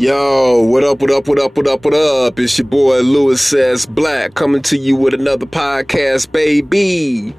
Yo, what up, what up, what up, what up, what up? It's your boy Louis S. Black coming to you with another podcast, baby.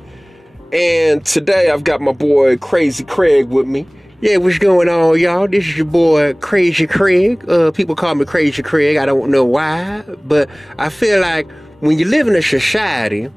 And today I've got my boy Crazy Craig with me. Yeah, what's going on, y'all? This is your boy Crazy Craig. Uh, people call me Crazy Craig. I don't know why, but I feel like when you live in a society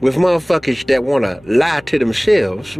with motherfuckers that want to lie to themselves,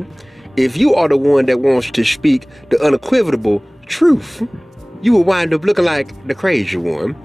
if you are the one that wants to speak the unequivocal truth, you will wind up looking like the crazy one.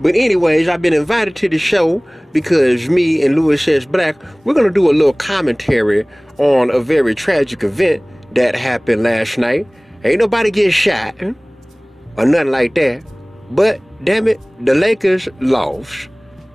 But anyways, I've been invited to the show because me and Louis S. Black, we're gonna do a little commentary on a very tragic event that happened last night. Ain't nobody get shot or nothing like that. But damn it, the Lakers lost.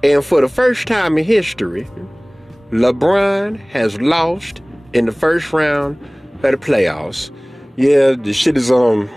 And for the first time in history, LeBron has lost in the first round of the playoffs. Yeah, the shit is um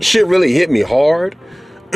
shit really hit me hard.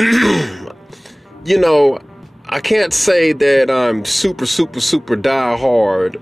you know, I can't say that I'm super, super, super die hard,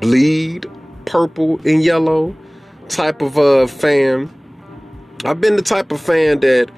bleed purple and yellow type of uh, fan. I've been the type of fan that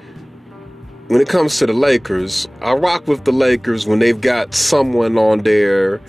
when it comes to the Lakers, I rock with the Lakers when they've got someone on there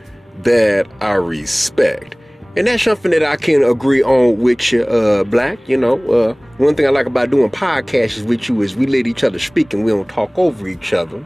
that I respect. And that's something that I can agree on with you, uh, Black. You know, uh, one thing I like about doing podcasts with you is we let each other speak and we don't talk over each other.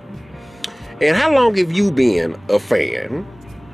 And how long have you been a fan?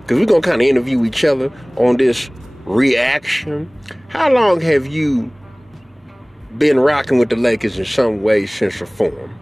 Because we're going to kind of interview each other on this reaction. How long have you been rocking with the Lakers in some way, sense, or form?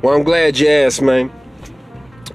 Well, I'm glad you asked, man.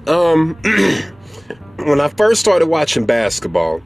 Um, when I first started watching basketball,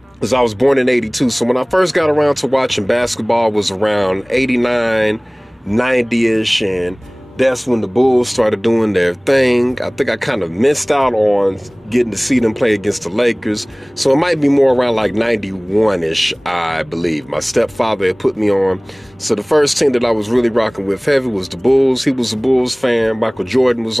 because I was born in 82. So when I first got around to watching basketball was around 89, 90-ish and that's when the Bulls started doing their thing. I think I kind of missed out on getting to see them play against the Lakers. So it might be more around like 91 ish, I believe. My stepfather had put me on. So the first team that I was really rocking with heavy was the Bulls. He was a Bulls fan. Michael Jordan was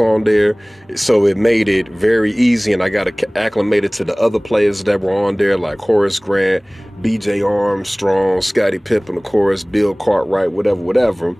on there. So it made it very easy. And I got acclimated to the other players that were on there, like Horace Grant, BJ Armstrong, Scottie Pippen, of course, Bill Cartwright, whatever, whatever.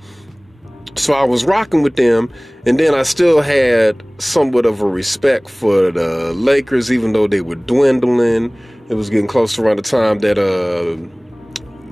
So I was rocking with them, and then I still had somewhat of a respect for the Lakers, even though they were dwindling. It was getting close to around the time that uh,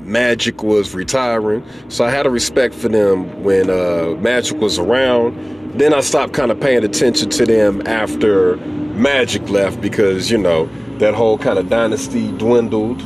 Magic was retiring, so I had a respect for them when uh, Magic was around. Then I stopped kind of paying attention to them after Magic left because you know that whole kind of dynasty dwindled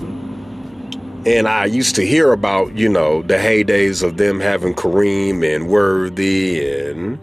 and I used to hear about, you know, the heydays of them having Kareem and Worthy and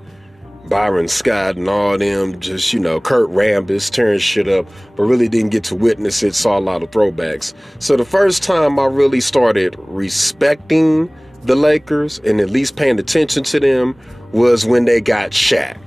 Byron Scott and all them, just, you know, Kurt Rambis tearing shit up, but really didn't get to witness it, saw a lot of throwbacks. So the first time I really started respecting the Lakers and at least paying attention to them was when they got Shaq.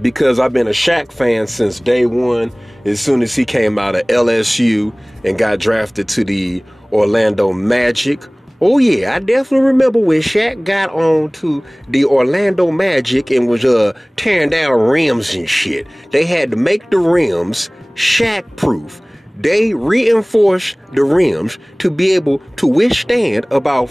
Because I've been a Shaq fan since day one, as soon as he came out of LSU and got drafted to the Orlando Magic. Oh yeah, I definitely remember when Shaq got on to the Orlando Magic and was uh tearing down rims and shit. They had to make the rims Shaq proof. They reinforced the rims to be able to withstand about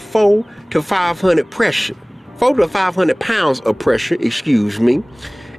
four to five hundred pressure, four to five hundred pounds of pressure. Excuse me.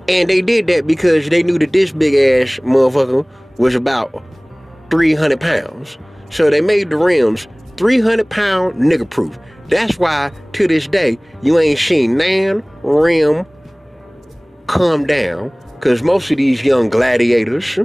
And they did that because they knew that this big ass motherfucker was about 300 pounds. So they made the rims 300 pound nigga proof. That's why to this day you ain't seen nan rim come down. Cause most of these young gladiators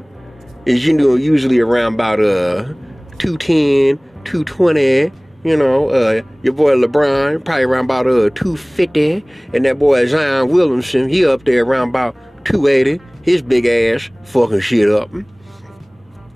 is you know usually around about uh 210, 220. You know, uh, your boy LeBron probably around about uh 250, and that boy Zion Williamson he up there around about 280. His big ass fucking shit up.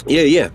Yeah, yeah.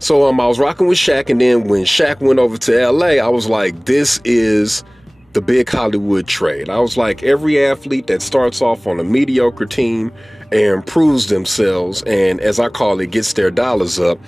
So um, I was rocking with Shaq, and then when Shaq went over to LA, I was like, this is the big Hollywood trade. I was like, every athlete that starts off on a mediocre team and proves themselves, and as I call it, gets their dollars up,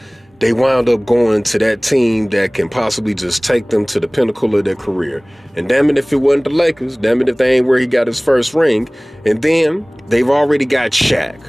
they wind up going to that team that can possibly just take them to the pinnacle of their career. And damn it if it wasn't the Lakers, damn it if they ain't where he got his first ring. And then they've already got Shaq.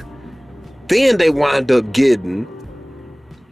Then they wind up getting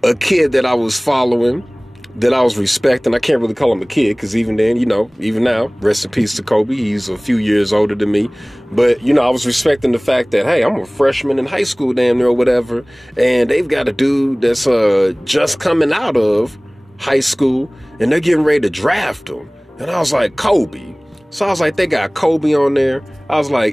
a kid that I was following that I was respecting. I can't really call him a kid because even then, you know, even now, rest in peace to Kobe. He's a few years older than me. But, you know, I was respecting the fact that, hey, I'm a freshman in high school, damn near, or whatever. And they've got a dude that's uh, just coming out of high school and they're getting ready to draft him. And I was like, Kobe. So I was like, they got Kobe on there. I was like,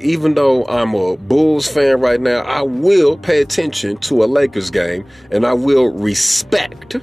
even though I'm a Bulls fan right now, I will pay attention to a Lakers game and I will respect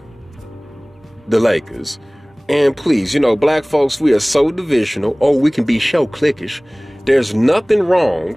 the Lakers. And please, you know, black folks, we are so divisional, or we can be so cliquish. There's nothing wrong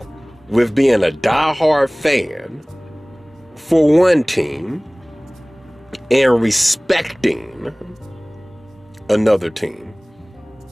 with being a die-hard fan for one team and respecting another team.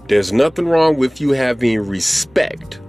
There's nothing wrong with you having respect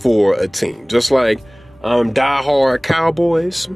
for a team. Just like um, die-hard Cowboys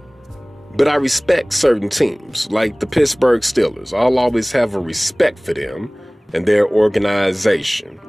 but I respect certain teams, like the Pittsburgh Steelers. I'll always have a respect for them and their organization.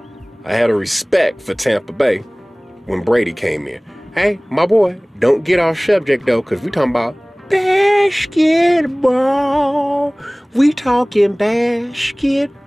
I had a respect for Tampa Bay when Brady came in. Hey, my boy, don't get off subject though, because we talking about basketball. We talking basketball.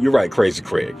You're right, Crazy Craig.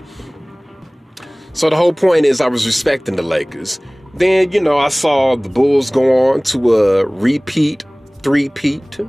So the whole point is I was respecting the Lakers then, you know, I saw the Bulls go on to a repeat, three-peat.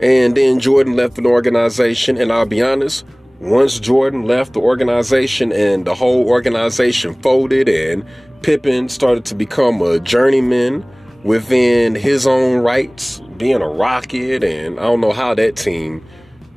And then Jordan left an organization. And I'll be honest, once Jordan left the organization and the whole organization folded and Pippen started to become a journeyman within his own rights, being a Rocket, and I don't know how that team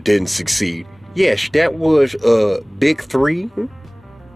didn't succeed. Yes, that was a big three,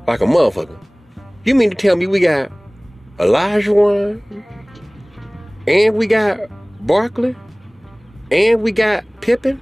like a motherfucker. You mean to tell me we got Olajuwon, and we got Barkley, and we got Pippen.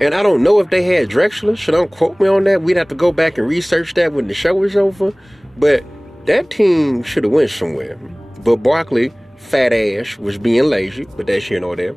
And I don't know if they had Drexler, so don't quote me on that. We'd have to go back and research that when the show is over. But that team should have went somewhere. But Barkley, fat ass, was being lazy, but that's here nor there.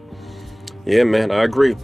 Yeah, man, I agree.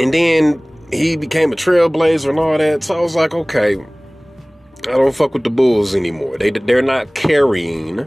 And then he became a trailblazer and all that. So I was like, okay, I don't fuck with the Bulls anymore. They they're not carrying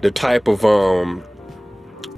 the type of um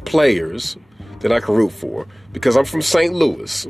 players that I can root for because I'm from St. Louis.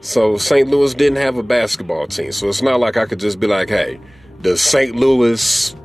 So St. Louis didn't have a basketball team. So it's not like I could just be like, "Hey, the St. Louis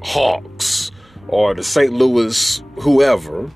Hawks or the St. Louis whoever."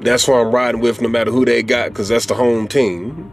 That's who I'm riding with no matter who they got cuz that's the home team.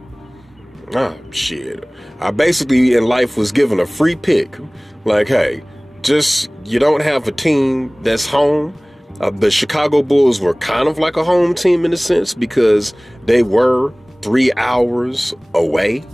Ah, shit. I basically in life was given a free pick. Like, hey, just you don't have a team that's home. Uh, the Chicago Bulls were kind of like a home team in a sense because they were three hours away.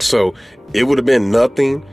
So it would have been nothing.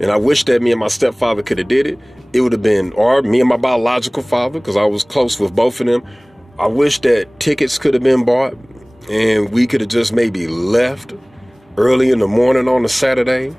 And I wish that me and my stepfather could have did it. It would have been, or me and my biological father, because I was close with both of them. I wish that tickets could have been bought and we could have just maybe left early in the morning on a Saturday,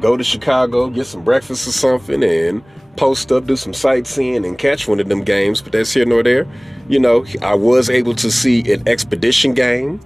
go to Chicago, get some breakfast or something, and post up, do some sightseeing, and catch one of them games. But that's here nor there. You know, I was able to see an expedition game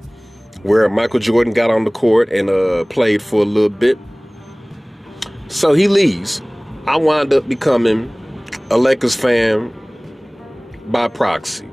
where Michael Jordan got on the court and uh, played for a little bit. So he leaves. I wind up becoming a Lakers fan by proxy.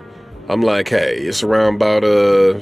I'm like, hey, it's around about uh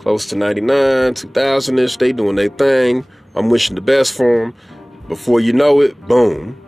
close to 99, 2000 ish. They doing their thing. I'm wishing the best for them. Before you know it, boom.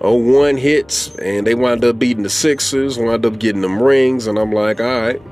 01 hits, and they wind up beating the Sixers, wind up getting them rings, and I'm like, all right,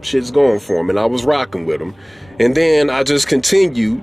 shit's going for them. And I was rocking with them. And then I just continued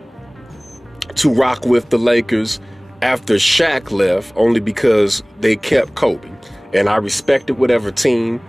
to rock with the Lakers after Shaq left, only because they kept Kobe. And I respected whatever team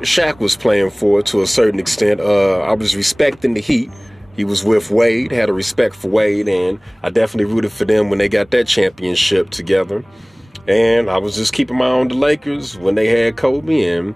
Shaq was playing for to a certain extent. Uh, I was respecting the Heat. He was with Wade, had a respect for Wade, and I definitely rooted for them when they got that championship together. And I was just keeping my eye on the Lakers when they had Kobe and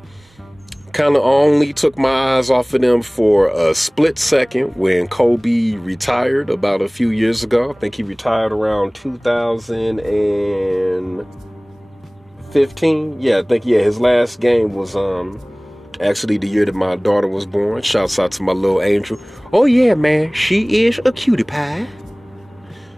kind of only took my eyes off of them for a split second when Kobe retired about a few years ago. I think he retired around 2015. Yeah, I think yeah, his last game was um Actually, the year that my daughter was born. Shouts out to my little angel. Oh, yeah, man. She is a cutie pie.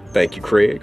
Thank you, Craig.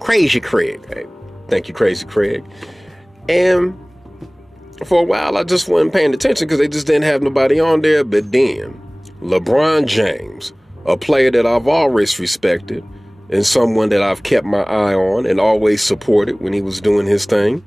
Crazy Craig. Hey, thank you, Crazy Craig. And for a while, I just wasn't paying attention because they just didn't have nobody on there. But then, LeBron James, a player that I've always respected and someone that I've kept my eye on and always supported when he was doing his thing,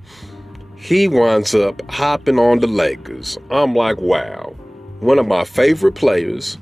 he winds up hopping on the Lakers. I'm like, wow, one of my favorite players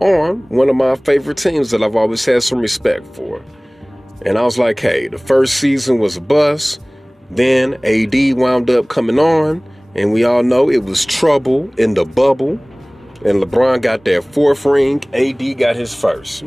on one of my favorite teams that I've always had some respect for. And I was like, hey, the first season was a bust. Then AD wound up coming on, and we all know it was trouble in the bubble. And LeBron got their fourth ring, AD got his first.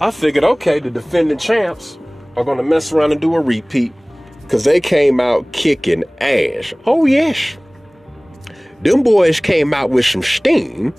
I figured, okay, the defending champs are going to mess around and do a repeat because they came out kicking ass. Oh, yes. Them boys came out with some steam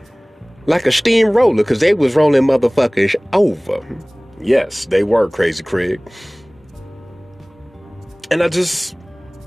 like a steamroller because they was rolling motherfuckers over. Yes, they were crazy, Craig. And I just,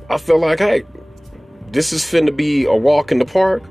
I felt like, hey, this is finna be a walk in the park.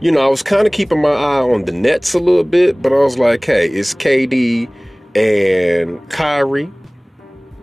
You know, I was kind of keeping my eye on the Nets a little bit, but I was like, hey, it's KD and Kyrie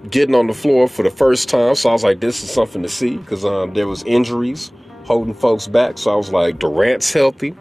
getting on the floor for the first time. So I was like, this is something to see because um, there was injuries holding folks back. So I was like, Durant's healthy.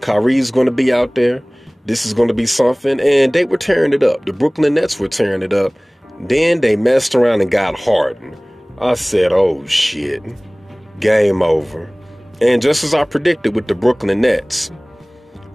Kyrie's going to be out there. This is going to be something. And they were tearing it up. The Brooklyn Nets were tearing it up. Then they messed around and got Harden. I said, oh shit. Game over. And just as I predicted with the Brooklyn Nets,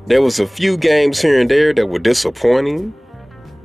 there was a few games here and there that were disappointing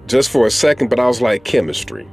just for a second, but I was like, chemistry.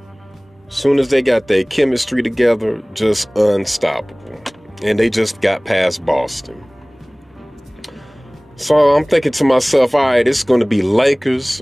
Soon as they got their chemistry together, just unstoppable. And they just got past Boston. So I'm thinking to myself, all right, it's going to be Lakers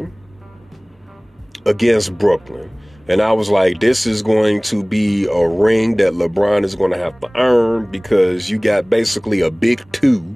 against Brooklyn. And I was like, this is going to be a ring that LeBron is going to have to earn because you got basically a big two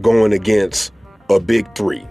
going against a big three.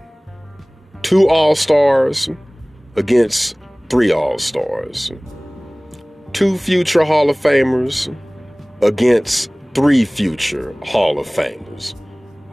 Two All Stars against three All Stars. Two future Hall of Famers against three future Hall of Famers.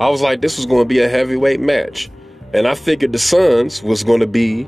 I was like, this was going to be a heavyweight match. And I figured the Suns was going to be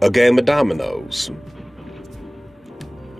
a game of dominoes.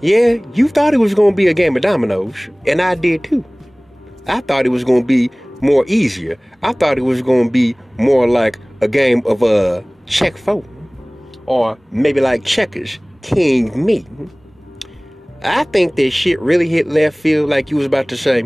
Yeah, you thought it was going to be a game of dominoes, and I did too. I thought it was going to be more easier. I thought it was going to be more like a game of a uh, check four, or maybe like checkers, king me. I think that shit really hit left field, like you was about to say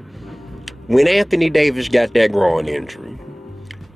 when Anthony Davis got that groin injury.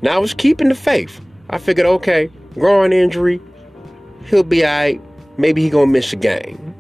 Now I was keeping the faith. I figured, okay, groin injury, he'll be alright. Maybe he gonna miss a game.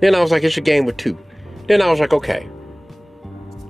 Then I was like, it's a game with two. Then I was like, okay.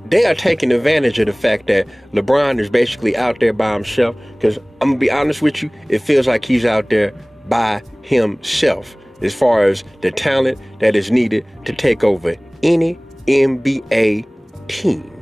They are taking advantage of the fact that LeBron is basically out there by himself. Because I'm gonna be honest with you, it feels like he's out there by himself as far as the talent that is needed to take over any NBA team.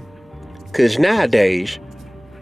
Because nowadays,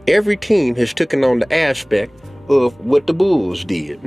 every team has taken on the aspect of what the Bulls did,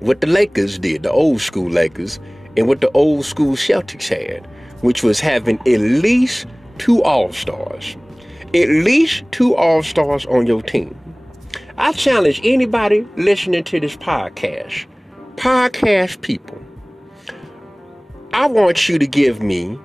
what the Lakers did, the old school Lakers, and what the old school Celtics had, which was having at least two All Stars. At least two All Stars on your team. I challenge anybody listening to this podcast, podcast people, I want you to give me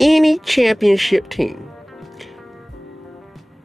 any championship team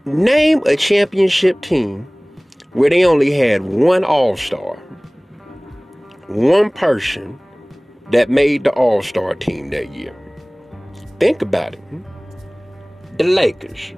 Name a championship team where they only had one All Star, one person that made the All Star team that year. Think about it. The Lakers,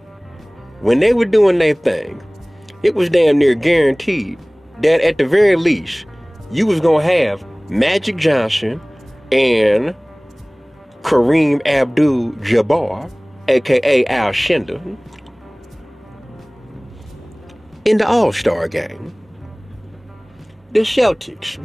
when they were doing their thing, it was damn near guaranteed that at the very least, you was gonna have Magic Johnson and Kareem Abdul Jabbar, aka Alcindor, in the All Star game. The Celtics.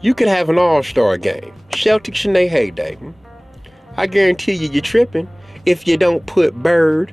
You could have an All Star game. Celtics in their heyday. I guarantee you, you're tripping if you don't put Bird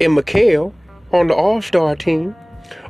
and McHale on the All Star team,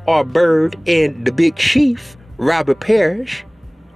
or Bird and the Big Chief, Robert Parish,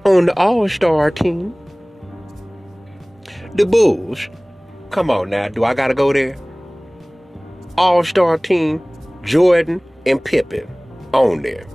on the All Star team. The Bulls. Come on now, do I gotta go there? All Star team, Jordan, and Pippen on there.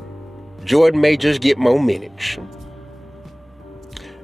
Jordan may just get more minutes.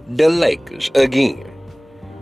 The Lakers again.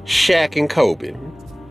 Shaq and Kobe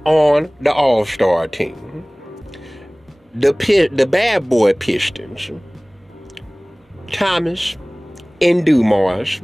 on the All Star team. The the bad boy Pistons. Thomas, and Dumars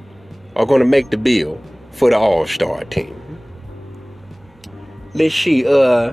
are going to make the bill for the All Star team. Let's see, uh,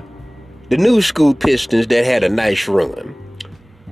the new school Pistons that had a nice run.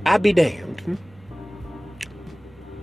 I be damned.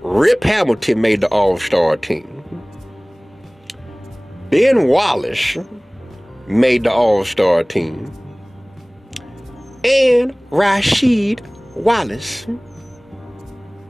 Rip Hamilton made the All Star team. Ben Wallace made the All Star team. And Rasheed Wallace.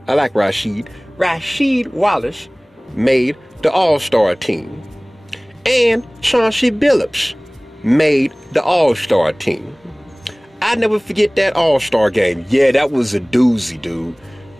I like Rasheed. Rasheed Wallace made the All Star team. And Chauncey Billups made the All Star team. I never forget that All Star game. Yeah, that was a doozy, dude.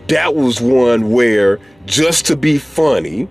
That was one where, just to be funny,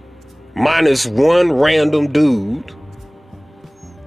minus one random dude,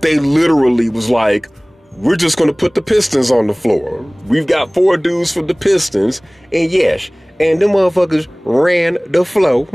they literally was like, we're just going to put the Pistons on the floor. We've got four dudes for the Pistons. And yes, and them motherfuckers ran the flow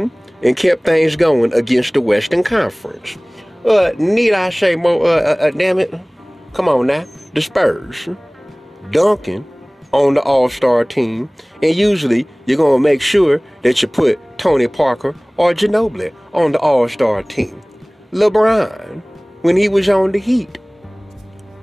and kept things going against the Western Conference. Uh, need I say more? Uh, uh, uh damn it. Come on now. The Spurs. Duncan on the All Star team. And usually you're going to make sure that you put Tony Parker or Ginobili on the All Star team. LeBron, when he was on the Heat.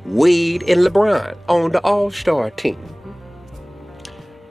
Wade and LeBron on the All Star team.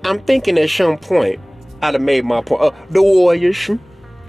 I'm thinking at some point I'd have made my point. Uh, the Warriors.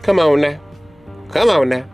Come on now. Come on now.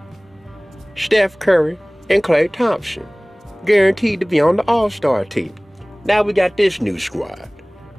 Steph Curry and Klay Thompson. Guaranteed to be on the All Star team. Now we got this new squad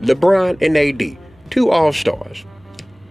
LeBron and AD, two All Stars.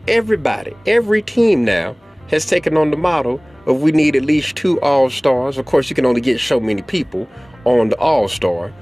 Everybody, every team now has taken on the model of we need at least two All Stars. Of course, you can only get so many people on the All Star.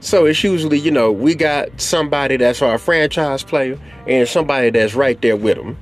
So it's usually, you know, we got somebody that's our franchise player and somebody that's right there with them.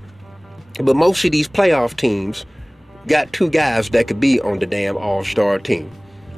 But most of these playoff teams got two guys that could be on the damn All Star team.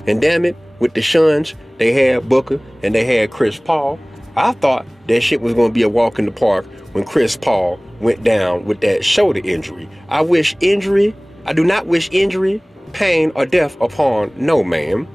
And damn it, with the Suns, they had Booker and they had Chris Paul. I thought that shit was going to be a walk in the park when Chris Paul went down with that shoulder injury. I wish injury, I do not wish injury, pain, or death upon no man.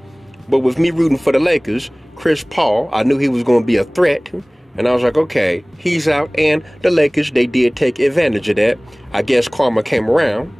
But with me rooting for the Lakers, Chris Paul, I knew he was going to be a threat. And I was like, okay, he's out. And the Lakers, they did take advantage of that. I guess karma came around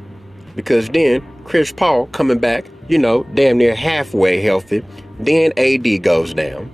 because then Chris Paul coming back, you know, damn near halfway healthy, then AD goes down.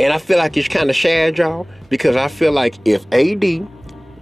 And I feel like it's kind of sad, y'all, because I feel like if AD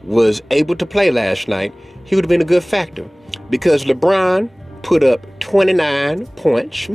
was able to play last night, he would have been a good factor. Because LeBron put up 29 points.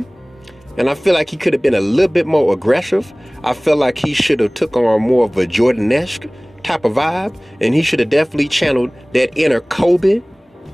And I feel like he could have been a little bit more aggressive. I feel like he should have took on more of a Jordan-esque type of vibe. And he should have definitely channeled that inner Kobe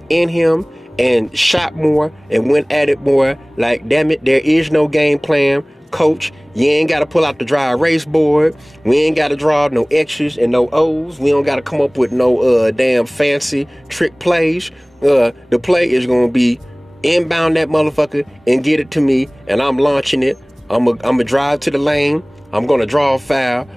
in him and shot more and went at it more. Like, damn it, there is no game plan. Coach, you ain't got to pull out the dry erase board. We ain't got to draw no X's and no O's. We don't got to come up with no uh, damn fancy trick plays. Uh, the play is going to be inbound that motherfucker and get it to me, and I'm launching it. I'm going to drive to the lane. I'm going to draw a foul,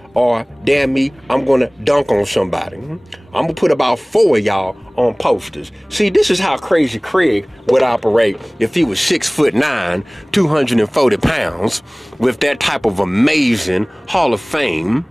or damn me, I'm going to dunk on somebody. I'm going to put about four of y'all on posters. See, this is how Crazy Craig would operate if he was six foot nine, 240 pounds, with that type of amazing Hall of Fame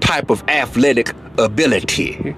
type of athletic ability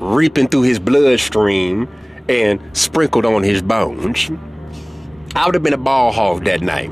reaping through his bloodstream and sprinkled on his bones. I would have been a ball hog that night.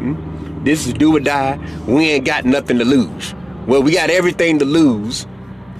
This is do or die. We ain't got nothing to lose. Well, we got everything to lose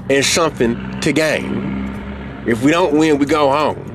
and something to gain. If we don't win, we go home.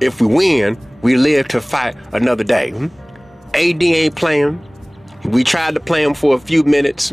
If we win, we live to fight another day. AD ain't playing. We tried to play him for a few minutes.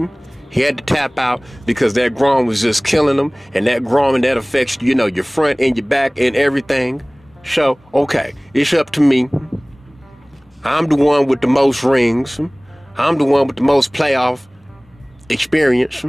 He had to tap out because that groin was just killing him, and that groin and that affects you know your front and your back and everything. So okay, it's up to me. I'm the one with the most rings. I'm the one with the most playoff experience.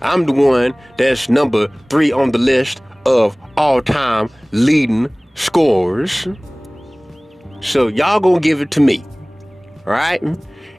I'm the one that's number three on the list of all-time leading scorers. So y'all gonna give it to me. Right?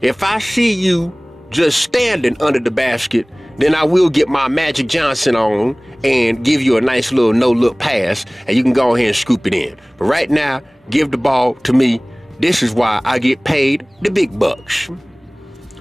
If I see you just standing under the basket, then I will get my Magic Johnson on and give you a nice little no-look pass, and you can go ahead and scoop it in. But right now, give the ball to me this is why I get paid the big bucks.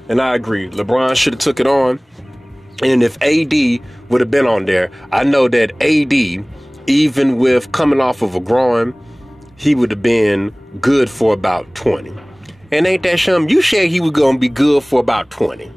And I agree. LeBron should have took it on. And if AD would have been on there, I know that AD even with coming off of a groin, he would have been good for about 20. And ain't that something? You said he was going to be good for about 20.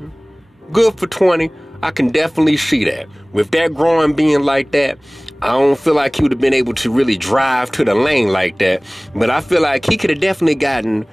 Good for 20. I can definitely see that. With that groin being like that, I don't feel like he would have been able to really drive to the lane like that. But I feel like he could have definitely gotten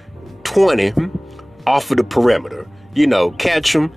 20 off of the perimeter. You know, catch him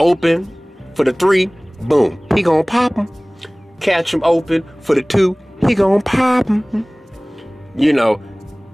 open for the three, boom, he gonna pop him. Catch him open for the two, he gonna pop him. You know,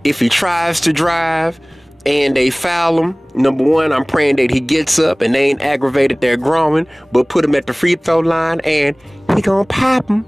if he tries to drive and they foul him, number one, I'm praying that he gets up and they ain't aggravated their groin, but put him at the free throw line and he gonna pop him.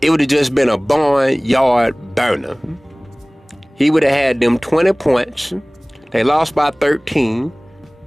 It would have just been a barnyard burner. He would have had them 20 points. They lost by 13.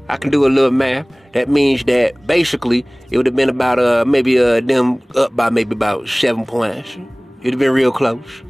I can do a little math. That means that basically it would have been about uh maybe uh them up by maybe about seven points. It'd have been real close.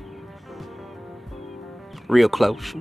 Real close.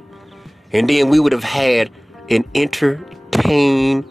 And then we would have had an entertaining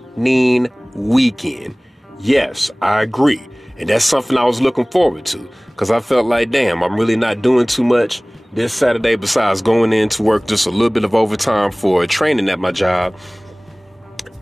weekend. Yes, I agree. And that's something I was looking forward to. Cause I felt like, damn, I'm really not doing too much this Saturday besides going in to work just a little bit of overtime for training at my job.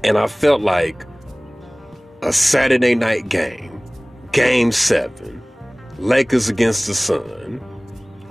And I felt like a Saturday night game, game seven, Lakers against the Sun.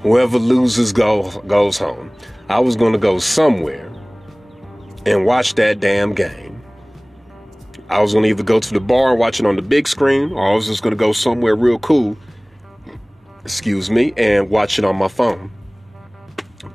Whoever loses go, goes home. I was going to go somewhere and watch that damn game. I was going to either go to the bar and watch it on the big screen, or I was just going to go somewhere real cool, excuse me, and watch it on my phone.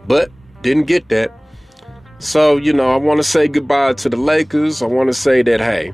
But didn't get that. So, you know, I want to say goodbye to the Lakers. I want to say that, hey,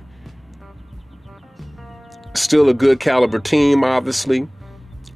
still a good caliber team, obviously.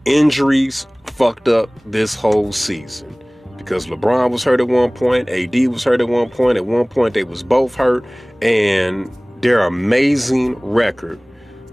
Injuries fucked up this whole season because LeBron was hurt at one point, AD was hurt at one point, at one point they was both hurt, and their amazing record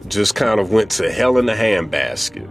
just kind of went to hell in the handbasket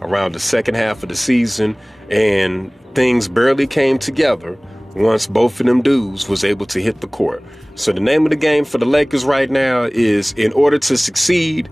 around the second half of the season, and things barely came together once both of them dudes was able to hit the court. So the name of the game for the Lakers right now is in order to succeed,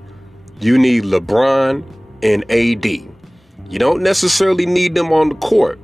you need LeBron and AD. You don't necessarily need them on the court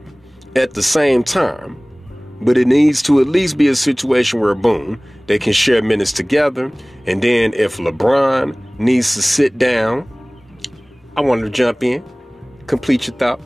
at the same time, but it needs to at least be a situation where boom, they can share minutes together. And then if LeBron needs to sit down, I want to jump in, complete your thought.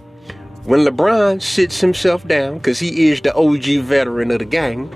When LeBron sits himself down, because he is the OG veteran of the gang,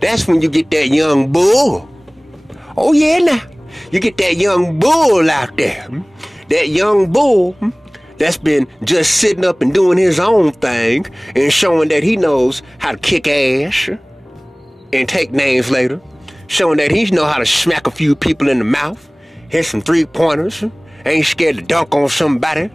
that's when you get that young bull. Oh, yeah, now. You get that young bull out there. That young bull hmm, that's been just sitting up and doing his own thing and showing that he knows how to kick ass and take names later. Showing that he know how to smack a few people in the mouth, hit some three pointers, ain't scared to dunk on somebody,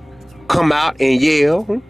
come out and yell.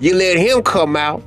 You let him come out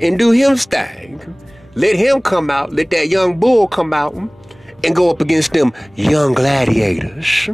and do his thing. Let him come out, let that young bull come out and go up against them young gladiators.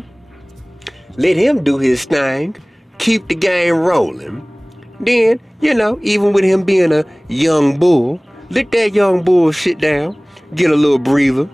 Let him do his thing, keep the game rolling. Then, you know, even with him being a young bull, let that young bull sit down, get a little breather.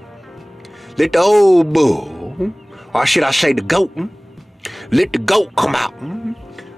Let the old bull, or should I say the goat, let the goat come out.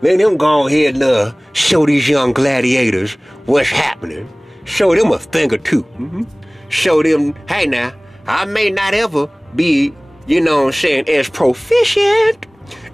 Let him go ahead and uh, show these young gladiators what's happening. Show them a thing or 2 mm-hmm. Show them, hey now, I may not ever be, you know what I'm saying, as proficient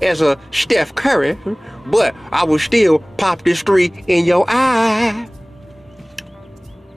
as a Steph Curry, but I will still pop this three in your eye.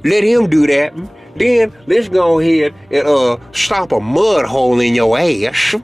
Let him do that. Then let's go ahead and uh stop a mud hole in your ass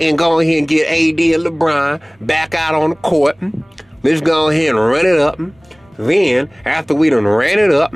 and go ahead and get AD and LeBron back out on the court. Let's go ahead and run it up. Then, after we done ran it up,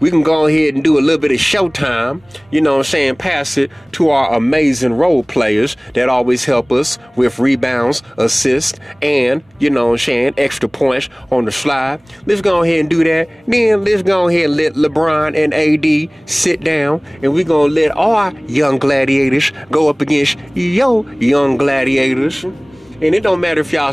we can go ahead and do a little bit of showtime, you know what I'm saying, pass it to our amazing role players that always help us with rebounds, assists, and, you know what I'm saying, extra points on the slide. Let's go ahead and do that. Then let's go ahead and let LeBron and AD sit down, and we're going to let our young gladiators go up against yo young gladiators. And it don't matter if y'all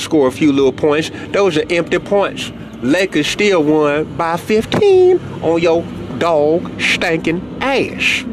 score a few little points, those are empty points. Lakers still won by 15 on your dog stinking ass.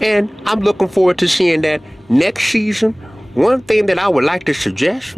And I'm looking forward to seeing that next season. One thing that I would like to suggest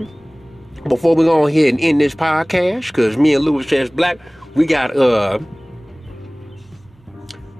before we go ahead and end this podcast, because me and Louis Chance Black, we got uh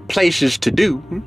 places to do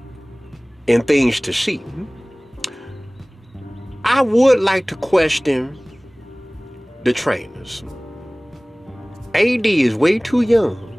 and things to see. I would like to question the trainers. AD is way too young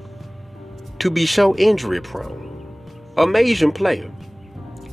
to be so injury prone. Amazing player.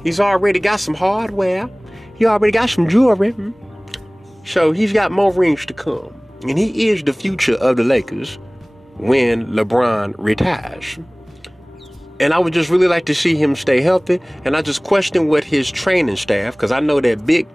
He's already got some hardware. He already got some jewelry. So he's got more rings to come. And he is the future of the Lakers when LeBron retires. And I would just really like to see him stay healthy. And I just question what his training staff, because I know that big,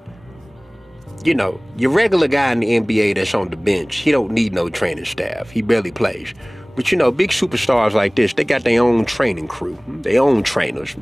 you know, your regular guy in the NBA that's on the bench, he don't need no training staff. He barely plays. But you know, big superstars like this, they got their own training crew, hmm, their own trainers.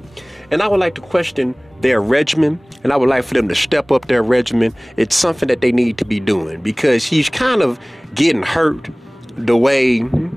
And I would like to question their regimen, and I would like for them to step up their regimen. It's something that they need to be doing because he's kind of getting hurt the way hmm,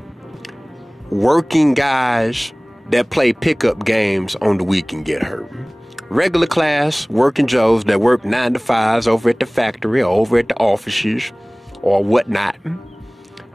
working guys that play pickup games on the weekend get hurt. Regular class working Joes that work nine to fives over at the factory or over at the offices or whatnot.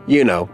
You know,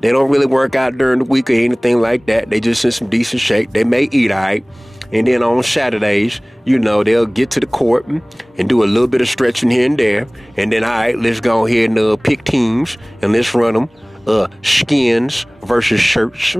they don't really work out during the week or anything like that. They just in some decent shape. They may eat all right. And then on Saturdays, you know, they'll get to the court and do a little bit of stretching here and there. And then, all right, let's go ahead and uh, pick teams and let's run them uh, skins versus shirts.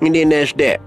And then that's that.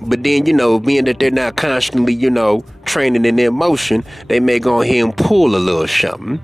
But then, you know, being that they're not constantly, you know, training in their motion, they may go ahead and pull a little something.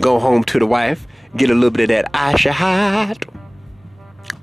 Go home to the wife, get a little bit of that icy hot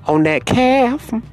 on that calf. And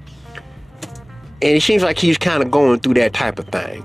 it seems like he's kind of going through that type of thing.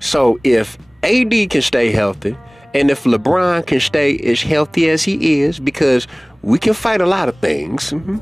So if AD can stay healthy, and if LeBron can stay as healthy as he is, because we can fight a lot of things. Mm-hmm.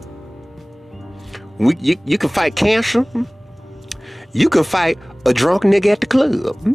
We, you, you can fight cancer. You can fight a drunk nigga at the club. Hmm,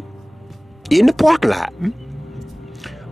in the parking lot. Hmm,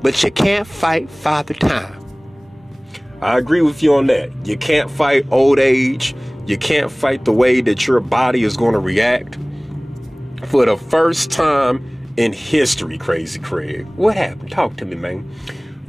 but you can't fight Father Time. I agree with you on that. You can't fight old age. You can't fight the way that your body is going to react. For the first time in history, Crazy Craig. What happened? Talk to me, man.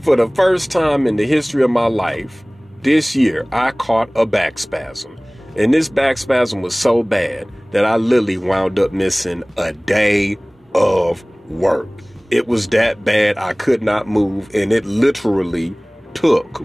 For the first time in the history of my life, this year, I caught a back spasm. And this back spasm was so bad that I literally wound up missing a day of work. It was that bad I could not move, and it literally took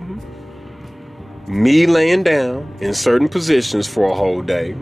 me laying down in certain positions for a whole day,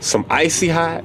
some icy hot,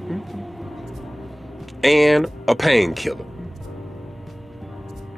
and a painkiller.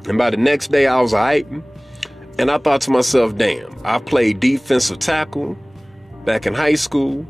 And by the next day, I was alright. And I thought to myself, damn, I played defensive tackle back in high school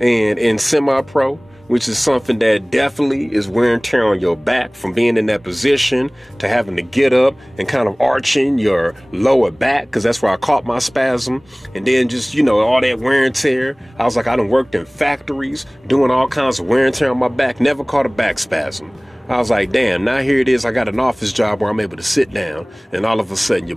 and in semi pro, which is something that definitely is wear and tear on your back from being in that position to having to get up and kind of arching your lower back because that's where I caught my spasm. And then just, you know, all that wear and tear. I was like, I done worked in factories doing all kinds of wear and tear on my back, never caught a back spasm. I was like, damn, now here it is. I got an office job where I'm able to sit down, and all of a sudden your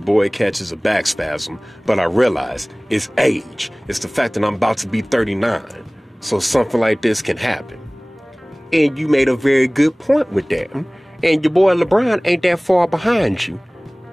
boy catches a back spasm. But I realize it's age. It's the fact that I'm about to be 39. So something like this can happen. And you made a very good point with that. And your boy LeBron ain't that far behind you.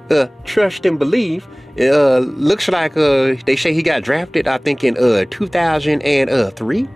Uh, trust and believe. Uh, looks like uh, they say he got drafted. I think in uh 2003,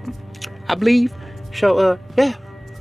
I believe. So uh, yeah,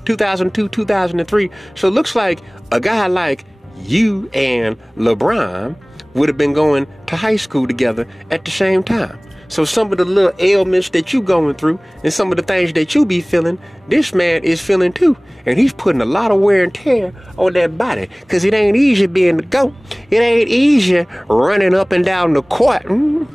2002, 2003. So looks like a guy like you and LeBron would have been going to high school together at the same time. So some of the little ailments that you going through and some of the things that you be feeling, this man is feeling too. And he's putting a lot of wear and tear on that body. Cause it ain't easy being the GOAT. It ain't easy running up and down the court mm,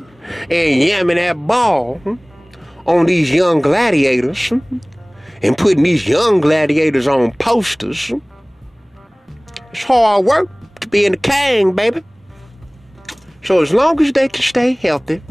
and yamming that ball mm, on these young gladiators mm, and putting these young gladiators on posters. It's hard work to be in the king, baby. So as long as they can stay healthy,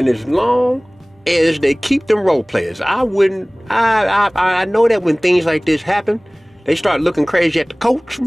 and as long as they keep them role players, I wouldn't. I I I know that when things like this happen, they start looking crazy at the coach.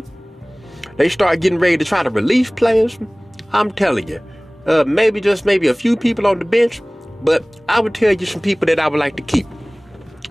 They start getting ready to try to release players. I'm telling you, uh, maybe just maybe a few people on the bench, but I would tell you some people that I would like to keep.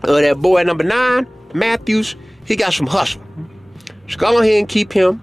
Uh, that boy number nine, Matthews, he got some hustle. So go ahead and keep him.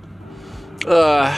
Uh,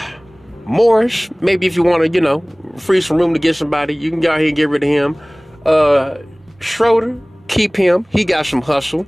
Morris, maybe if you want to, you know, free some room to get somebody, you can go out here and get rid of him. Uh, Schroeder, keep him. He got some hustle.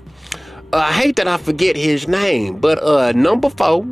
Uh, I hate that I forget his name, but uh, number four,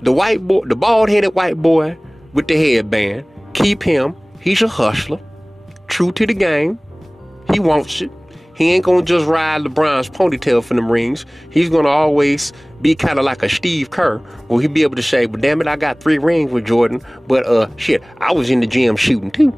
the white boy, the bald-headed white boy with the headband, keep him. He's a hustler, true to the game. He wants it. He ain't gonna just ride LeBron's ponytail for them rings. He's gonna always be kind of like a Steve Kerr, where he'll be able to say, "But damn it, I got three rings with Jordan." But uh, shit, I was in the gym shooting too.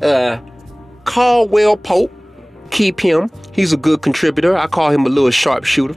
Uh, Caldwell Pope, keep him. He's a good contributor. I call him a little sharpshooter.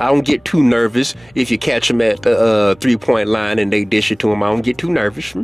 I don't get too nervous if you catch him at the uh, three point line and they dish it to him. I don't get too nervous.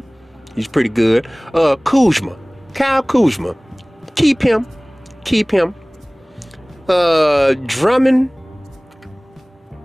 He's pretty good. Uh, Kuzma, Kyle Kuzma, keep him, keep him. Uh, Drummond,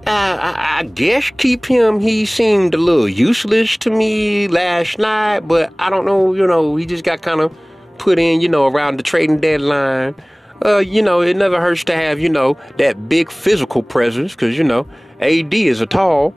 I, I guess keep him. He seemed a little useless to me last night, but I don't know. You know, he just got kind of put in. You know, around the trading deadline. Uh, you know, it never hurts to have you know that big physical presence because you know AD is a tall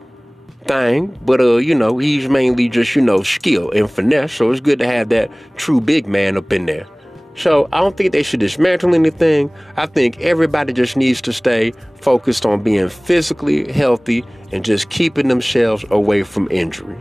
thing, but uh, you know, he's mainly just you know skill and finesse. So it's good to have that true big man up in there. So I don't think they should dismantle anything. I think everybody just needs to stay focused on being physically healthy and just keeping themselves away from injury.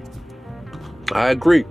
I agree.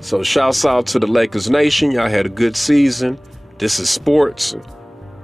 So shouts out to the Lakers Nation. Y'all had a good season. This is sports.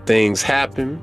Things happen.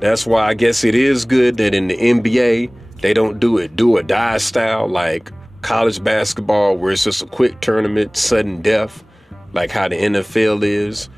That's why I guess it is good that in the NBA they don't do it do or die style like college basketball where it's just a quick tournament, sudden death like how the NFL is,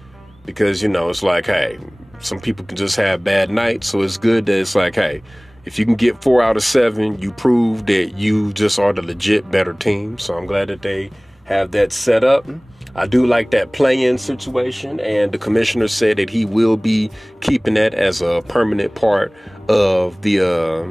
because you know it's like, hey, some people can just have bad nights, so it's good that it's like, hey, if you can get four out of seven, you prove that you just are the legit better team. So I'm glad that they have that set up. I do like that play-in situation, and the commissioner said that he will be keeping that as a permanent part of the uh,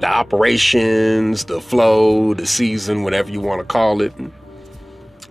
the operations, the flow, the season, whatever you want to call it.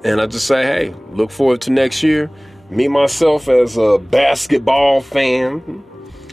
And I just say, hey, look forward to next year. Me, myself, as a basketball fan,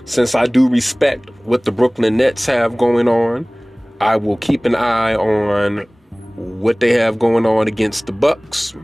since I do respect what the Brooklyn Nets have going on, I will keep an eye on what they have going on against the Bucks.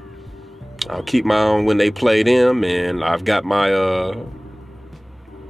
I'll keep my own when they play them, and I've got my uh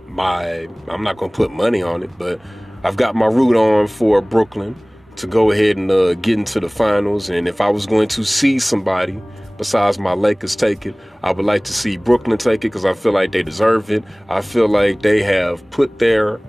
my I'm not gonna put money on it, but I've got my root on for Brooklyn to go ahead and uh, get into the finals. And if I was going to see somebody besides my Lakers take it, I would like to see Brooklyn take it because I feel like they deserve it. I feel like they have put their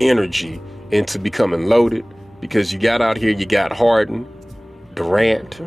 energy into becoming loaded because you got out here, you got Harden, Durant,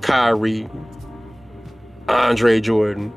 Kyrie, Andre Jordan,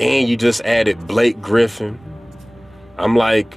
and you just added Blake Griffin. I'm like,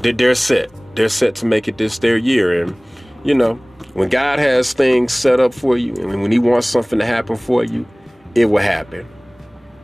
did they're set they're set to make it this their year. And, you know, when God has things set up for you and when He wants something to happen for you, it will happen.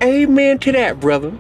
Amen to that, brother.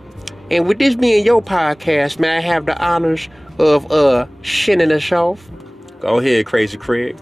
And with this being your podcast, may I have the honors of uh shinning us off? Go ahead, Crazy Craig.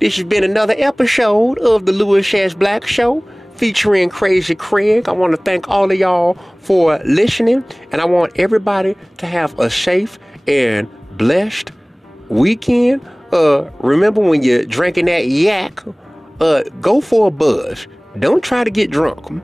This has been another episode of the Louis S. Black Show featuring Crazy Craig. I want to thank all of y'all for listening, and I want everybody to have a safe and blessed weekend, uh, remember when you're drinking that yak, uh, go for a buzz. Don't try to get drunk.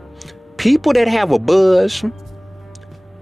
People that have a buzz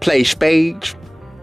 play spades,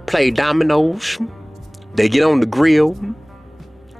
play dominoes, they get on the grill,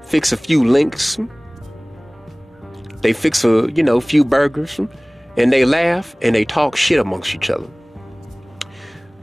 fix a few links, they fix a, you know, few burgers, and they laugh and they talk shit amongst each other.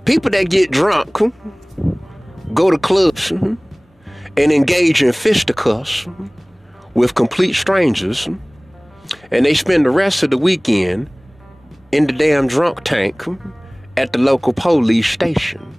People that get drunk go to clubs and engage in fisticuffs with complete strangers, and they spend the rest of the weekend in the damn drunk tank at the local police station.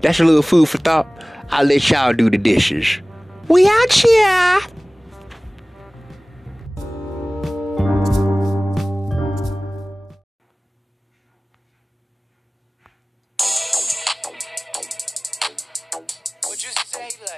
That's a little food for thought. I'll let y'all do the dishes. We out here.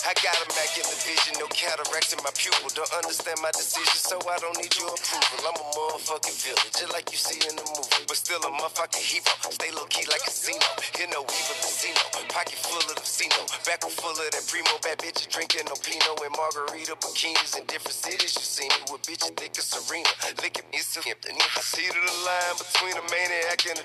I got immaculate vision, no cataracts in my pupil. Don't understand my decision, so I don't need your approval. I'm a motherfucking villain, just like you see in the movie. But still a motherfucking hero. Stay low key like a casino. Hear no evil casino. Pocket full of the casino. Back full of that primo. Bad bitches drinking no Pinot and margarita bikinis in different cities. You see me with bitches thick as Serena. At me so. I see the line between a maniac and a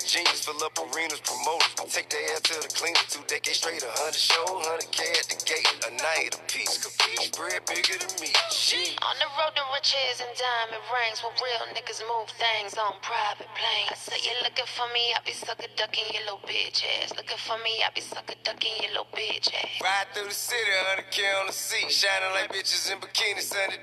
genius. Fill up arenas, promoters. We take their ass to the cleaner. Two decades straight, a hundred show, hundred K at the gate. A night of peace, capiche, bread bigger than me. She On the road to riches and diamond rings, where real niggas move things on private planes. I say you looking for me, I be sucker ducking your little bitch ass. Looking for me, I be sucker ducking your little bitch ass. Ride through the city, 100K on the seat. Shining like bitches in bikinis, sunny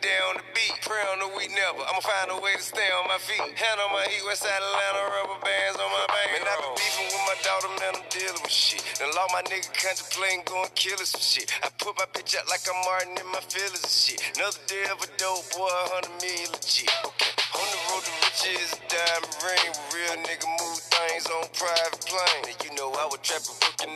day on the beat. Pray on the week never. I'ma find a way to stay on my feet. Hand on my heat, west side Atlanta, rubber bands on my back. Man, I been beefing with my daughter, man, I'm dealing with shit. Then law my nigga contemplating going killing some shit. I put my bitch out like I'm Martin in my feelings and shit. Another day of a dope boy, 100 million legit. Okay. On the road to riches, diamond ring. Real nigga move things on private plane. You know I was trapping, working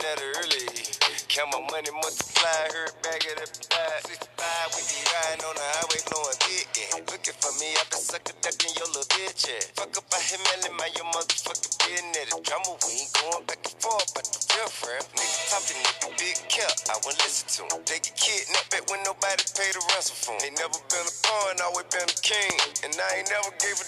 at early. Count my money, multiply, heard bag it up, 65. We be riding on the highway, blowing big. Yeah. Looking for me, I been sucker ducking your little bitch. Yeah. Fuck up, I hit Melly, my your motherfucking business. Drama, we ain't going back and forth, but the real friend. Niggas talking, nigga, big cap. I wouldn't listen to them. They get kidnapped back when nobody paid a ransom for 'em. They never been a pawn, always been a king. And I ain't never gave a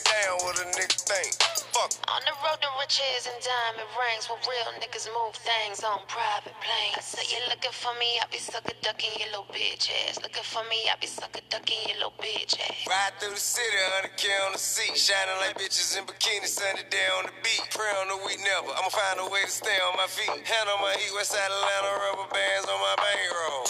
damn what a nigga think. Fuck. On the road to riches and diamond rings, where real niggas move things on private planes. I say you looking for me, I be sucker ducking your little bitch ass. Looking for me, I be sucker ducking your little bitch ass. Ride through the city, 100K on the seat. Shining like bitches in bikinis, sunny day on the beat. Pray on the week never. I'ma find a way to stay on my feet. Hand on my heat, west side Atlanta, rubber bands on my bankroll.